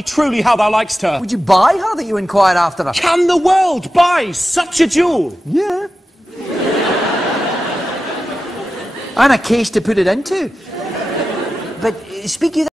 truly how thou likest her. Would you buy her that you inquired after her? Can the world buy such a jewel? Yeah. and a case to put it into. But speak you